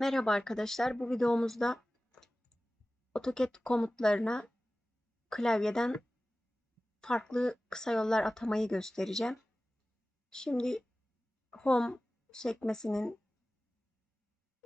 Merhaba arkadaşlar. Bu videomuzda AutoCAD komutlarına klavyeden farklı kısa yollar atamayı göstereceğim. Şimdi Home sekmesinin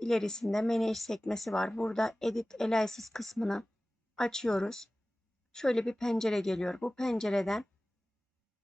ilerisinde Manage sekmesi var. Burada Edit Aliases kısmını açıyoruz. Şöyle bir pencere geliyor. Bu pencereden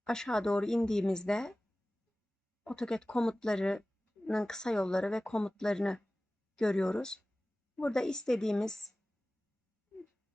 aşağı doğru indiğimizde AutoCAD komutlarının kısa yolları ve komutlarını görüyoruz. Burada istediğimiz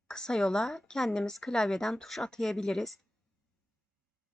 kısa yola kendimiz klavyeden tuş atayabiliriz.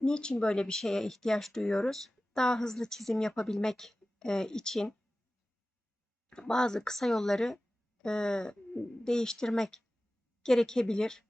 Niçin böyle bir şeye ihtiyaç duyuyoruz? Daha hızlı çizim yapabilmek e, için bazı kısa yolları e, değiştirmek gerekebilir.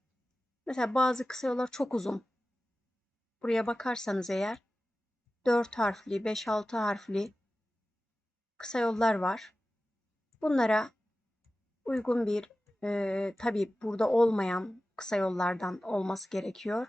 Mesela bazı kısa yollar çok uzun. Buraya bakarsanız eğer 4 harfli, 5-6 harfli kısa yollar var. Bunlara uygun bir e, tabii burada olmayan kısa yollardan olması gerekiyor.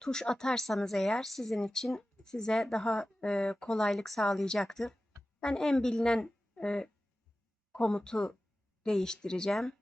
Tuş atarsanız eğer sizin için size daha e, kolaylık sağlayacaktır. Ben en bilinen e, komutu değiştireceğim.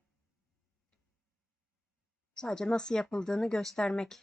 Sadece nasıl yapıldığını göstermek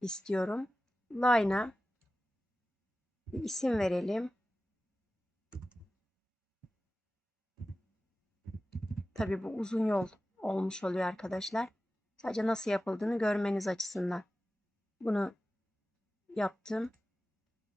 istiyorum. Line'a isim verelim. Tabii bu uzun yol olmuş oluyor arkadaşlar. Sadece nasıl yapıldığını görmeniz açısından bunu yaptım.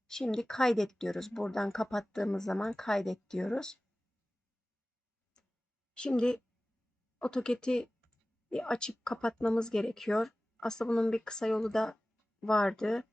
Şimdi kaydet diyoruz. Buradan kapattığımız zaman kaydet diyoruz. Şimdi AutoCAD'i açıp kapatmamız gerekiyor. Aslında bunun bir kısa yolu da vardı.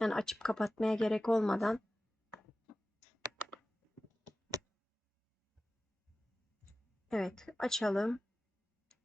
Yani açıp kapatmaya gerek olmadan Evet açalım.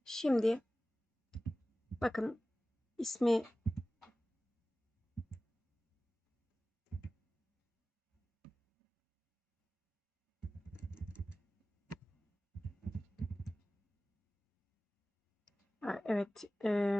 Şimdi bakın ismi Evet, e,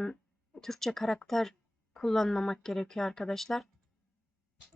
Türkçe karakter kullanmamak gerekiyor arkadaşlar.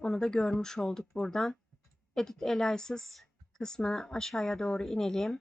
Onu da görmüş olduk buradan. Edit Aliases kısmına aşağıya doğru inelim.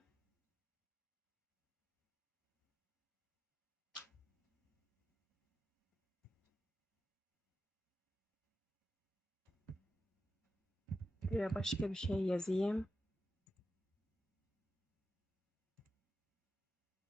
Buraya başka bir şey yazayım.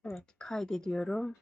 Evet, kaydediyorum.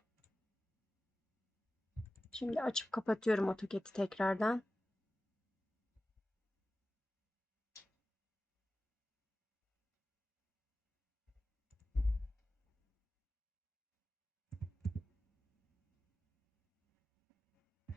Şimdi açıp kapatıyorum AutoCAD'i tekrardan.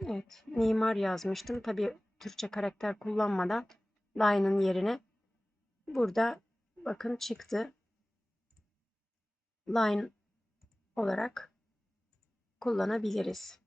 Evet, mimar yazmıştım. Tabii Türkçe karakter kullanmadan line'ın yerine burada bakın çıktı. Line olarak kullanabiliriz.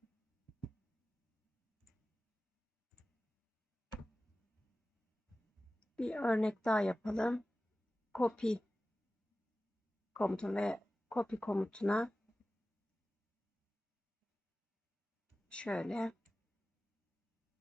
Bir örnek daha yapalım. Copy komutu ve copy komutuna şöyle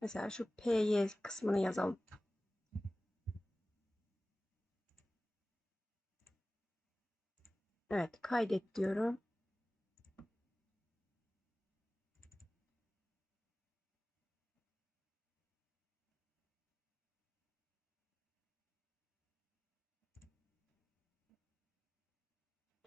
mesela şu py kısmını yazalım. Evet kaydet diyorum.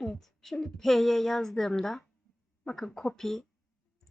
Evet. Şimdi P'ye yazdığımda bakın copy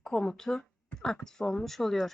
komutu aktif olmuş oluyor.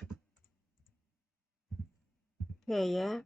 P'ye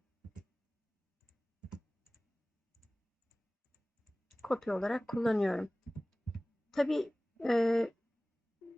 kopya olarak kullanıyorum. Tabi e,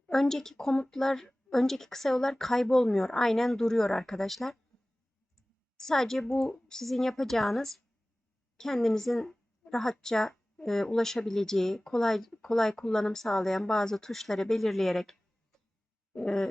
önceki komutlar, önceki kısa yollar kaybolmuyor. Aynen duruyor arkadaşlar. Sadece bu sizin yapacağınız kendinizin rahatça e, ulaşabileceği, kolay kolay kullanım sağlayan bazı tuşları belirleyerek e,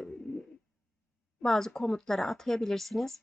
bazı komutlara atayabilirsiniz.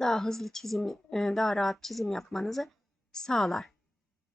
Daha hızlı çizim, e, daha rahat çizim yapmanızı sağlar.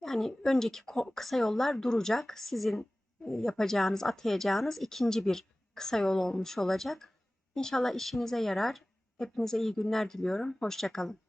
Yani önceki kısa yollar duracak. Sizin yapacağınız, atayacağınız ikinci bir kısa yol olmuş olacak. İnşallah işinize yarar. Hepinize iyi günler diliyorum. Hoşça kalın.